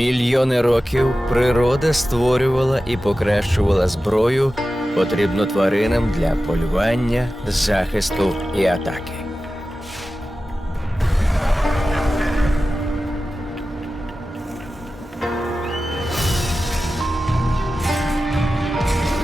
Мільйони років природа створювала і покращувала зброю, потрібну тваринам для полювання, захисту і атаки.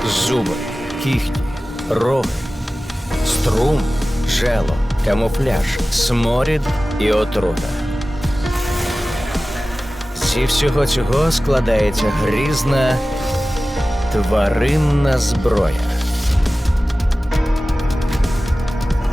Зуби, кіхті, роги, струм, жело, камуфляж, сморід і отрута. Зі всього цього складається грізна тваринна зброя.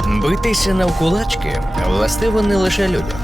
Битися навкулачки властиво не лише людям.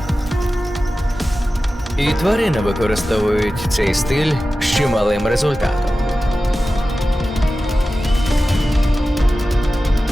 І тварини використовують цей стиль з чималим результатом.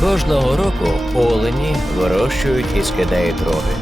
Кожного року олені вирощують і скидають роги,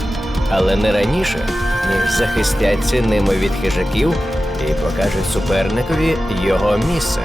але не раніше, ніж захистяться ними від хижаків і покажуть суперникові його місце.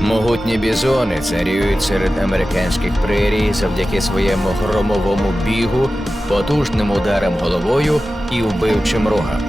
Могутні бізони царюють серед американських прерій завдяки своєму громовому бігу, потужним ударам головою і вбивчим рогам.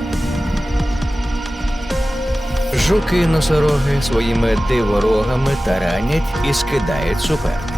Жуки носороги своїми диворогами таранять і скидають суперника.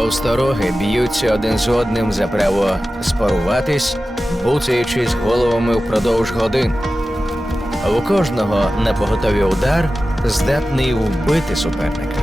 Товстороги б'ються один з одним за право спаруватись, буцаючись головами впродовж годин. У кожного на поготові удар здатний вбити суперника.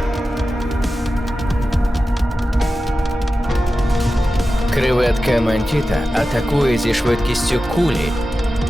Креветка мантіта атакує зі швидкістю кулі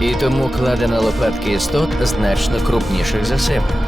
і тому кладе на лопатки істот значно крупніших за себе.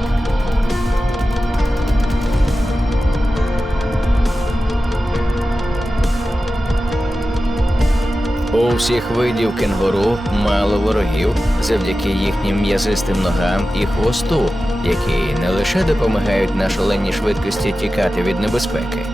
У всіх видів кенгуру мало ворогів завдяки їхнім м'язистим ногам і хвосту, які не лише допомагають на шаленій швидкості тікати від небезпеки,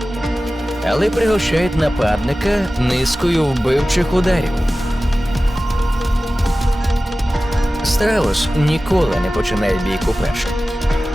але пригощають нападника низкою вбивчих ударів. Страус ніколи не починає бійку першим.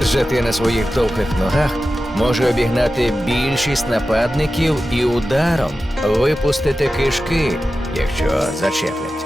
Зате на своїх довгих ногах може обігнати більшість нападників і ударом випустити кишки, якщо зачеплять.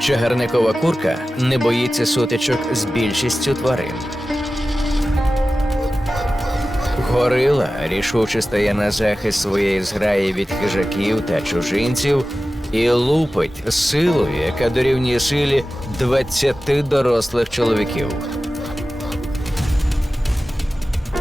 Чагарникова курка не боїться сутичок з більшістю тварин. Горила рішуче стає на захист своєї зграї від хижаків та чужинців і лупить силою, яка дорівнює силі 20 дорослих чоловіків.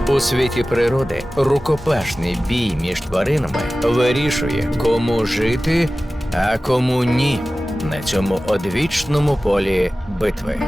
У світі природи рукопашний бій між тваринами вирішує, кому жити, а кому ні на цьому одвічному полі битви.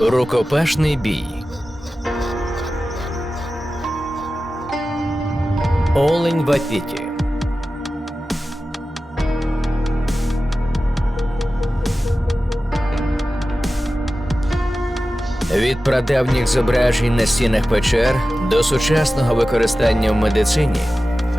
Рукопашний бій. Олень в Апіті. Від прадавніх зображень на стінах печер до сучасного використання в медицині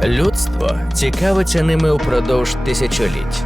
людство цікавиться ними впродовж тисячоліть.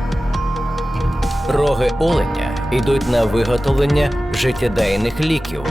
Роги оленя йдуть на виготовлення життєдайних ліків,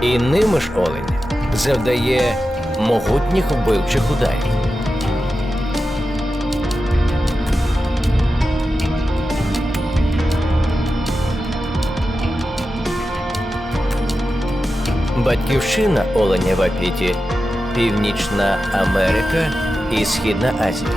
і ними ж олень завдає могутніх вбивчих ударів. Батьківщина оленя в Апіті – Північна Америка і Східна Азія,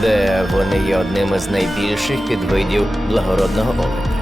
де вони є одним із найбільших підвидів благородного оленя.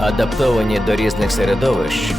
Адаптовані до різних середовищ,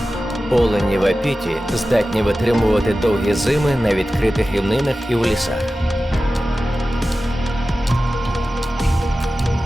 олені в Апіті здатні витримувати довгі зими на відкритих рівнинах і в лісах.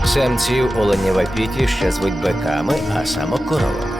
Самців оленя в Апіті ще звуть биками, а самок коровами.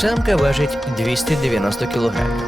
Самка важить 290 кілограмів.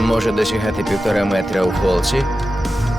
Може досягати півтора метра у холці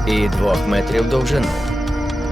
і двох метрів довжину.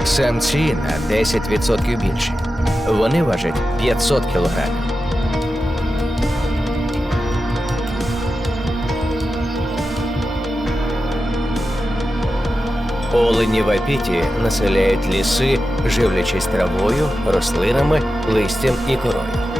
Самці на 10% більші. Вони важать 500 кілограмів. Олені в апіті населяють ліси, живлячись травою, рослинами, листям і корою.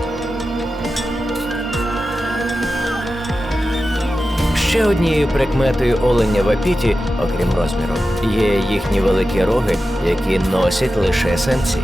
Ще однією прикметою оленя в апіті, окрім розміру, є їхні великі роги, які носять лише самці.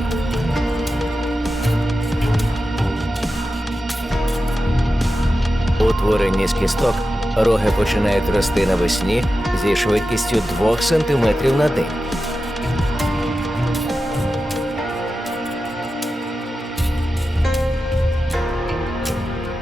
Утворені з кісток роги починають рости навесні зі швидкістю 2 см на день.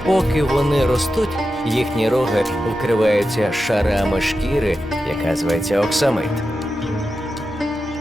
Поки вони ростуть, їхні роги вкриваються шарами шкіри, яка зветься оксамит.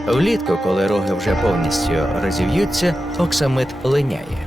Влітку, коли роги вже повністю розів'ються, оксамит линяє.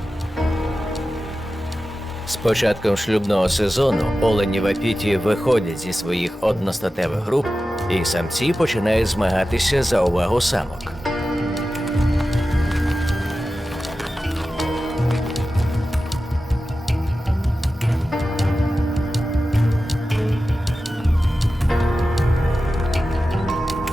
З початком шлюбного сезону олені в апіті виходять зі своїх одностатевих груп, і самці починають змагатися за увагу самок.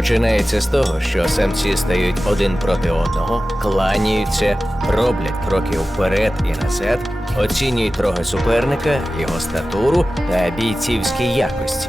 Починається з того, що самці стають один проти одного, кланяються, роблять кроки вперед і назад, оцінюють роги суперника, його статуру та бійцівські якості.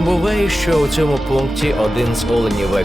Буває, що у цьому пункті один з оленів в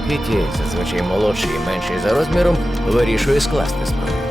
зазвичай молодший і менший за розміром, вирішує скласти зброю.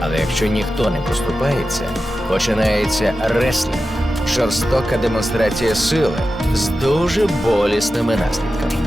Але якщо ніхто не поступається, починається реслінг, жорстока демонстрація сили з дуже болісними наслідками.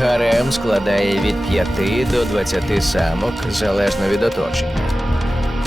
Гарем складає від 5 до 20 самок залежно від оточення.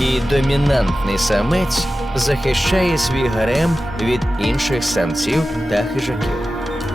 І домінантний самець захищає свій гарем від інших самців та хижаків.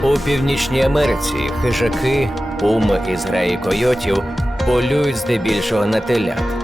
У Північній Америці хижаки, пуми і зграї койотів полюють здебільшого на телят.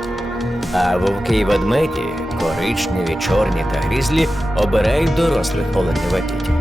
А вовки й ведмеді, коричневі, чорні та грізлі, обирають дорослих оленів вапіті.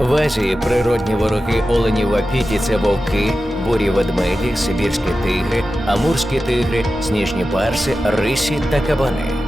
В Азії природні вороги оленів вапіті це вовки, бурі ведмеді, сибірські тигри, амурські тигри, сніжні барси, рисі та кабани.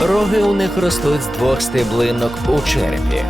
Роги у них ростуть з двох стеблинок у черепі.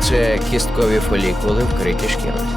Це кісткові фолікули, вкриті шкірою.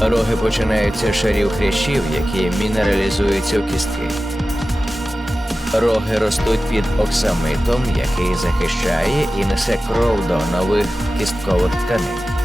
Роги починаються з шарів хрящів, які мінералізуються в кістки. Роги ростуть під оксамитом, який захищає і несе кров до нових кісткових тканин.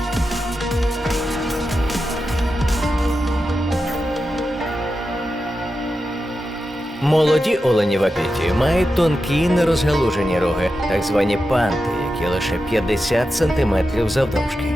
Молоді олені в апіті мають тонкі нерозгалужені роги, так звані панти, які лише 50 сантиметрів завдовжки.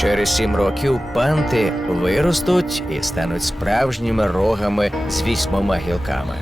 Через сім років панти виростуть і стануть справжніми рогами з вісьмома гілками.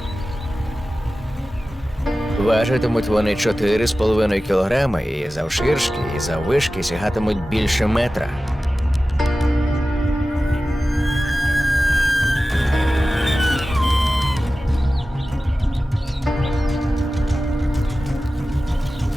Важитимуть вони 4,5 кілограми і завширшки, і заввишки сягатимуть більше метра.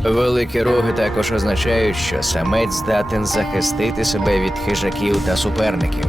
Великі роги також означають, що самець здатен захистити себе від хижаків та суперників.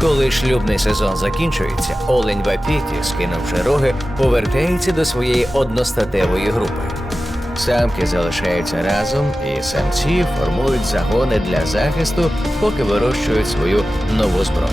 Коли шлюбний сезон закінчується, олень в апіті, скинувши роги, повертається до своєї одностатевої групи. Самки залишаються разом, і самці формують загони для захисту, поки вирощують свою нову зброю.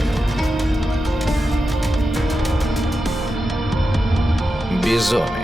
Бізони.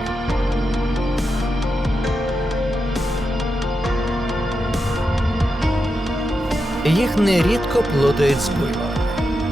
Їх нерідко плутають з буйволами.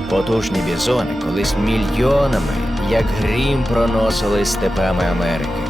Потужні бізони колись мільйонами, як грім, проносились степами Америки.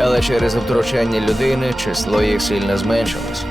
Але через втручання людини число їх сильно зменшилось.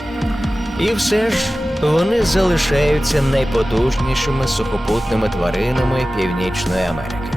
І все ж Вони залишаються найпотужнішими сухопутними тваринами Північної Америки.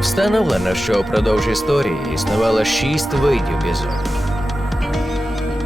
Встановлено, що впродовж історії існувало шість видів бізонів.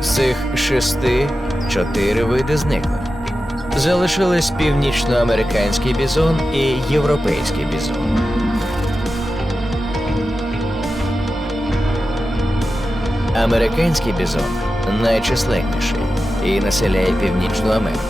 З цих шести чотири види зникли. Залишились північноамериканський бізон і європейський бізон. Американський бізон найчисленніший і населяє Північну Америку.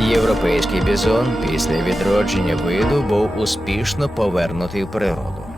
Європейський бізон після відродження виду був успішно повернутий в природу.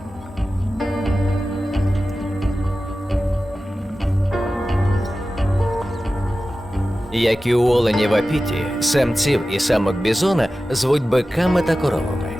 Як і у оленів в апіті, самців і самок бізона звуть биками та коровами.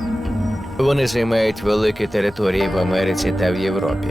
Вони займають великі території в Америці та в Європі.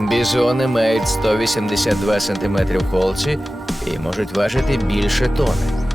Бізони мають 182 см холці і можуть важити більше тони.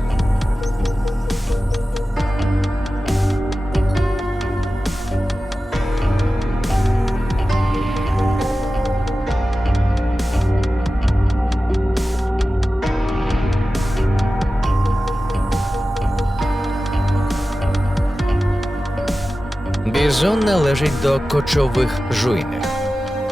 Бізон належить до кочових жуйних.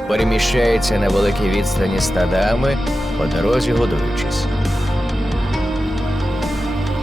Переміщається на великій відстані стадами, по дорозі годуючись.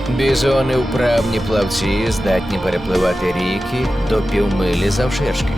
Бізони вправні плавці здатні перепливати ріки до півмилі завширшки.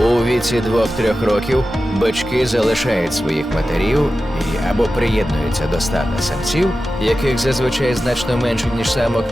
У віці 2-3 років бички залишають своїх матерів і або приєднуються до стада самців, яких зазвичай значно менше, ніж самок,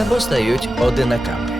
або стають одинаками.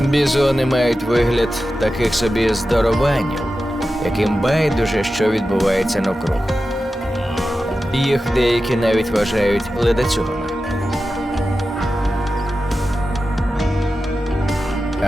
Бізони мають вигляд таких собі здорованів, яким байдуже, що відбувається навкруг. Їх деякі навіть вважають ледацюгами.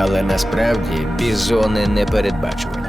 Але насправді бізони непередбачувані.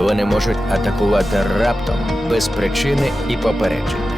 Вони можуть атакувати раптом без причини і попередження.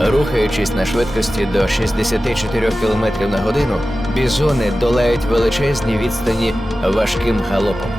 Рухаючись на швидкості до 64 км на годину, бізони долають величезні відстані важким галопом.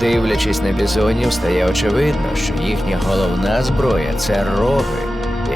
Дивлячись на бізонів, стає очевидно, що їхня головна зброя це роги,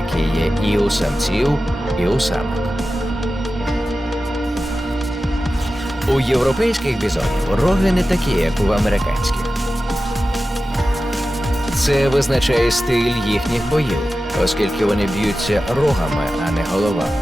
які є і у самців, і у самок. У європейських бізонів роги не такі, як у американських. Це визначає стиль їхніх боїв, оскільки вони б'ються рогами, а не головами.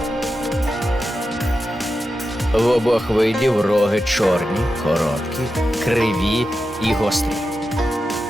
В обох видів роги чорні, короткі, криві і гострі.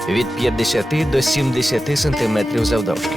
Від 50 до 70 сантиметрів завдовжки.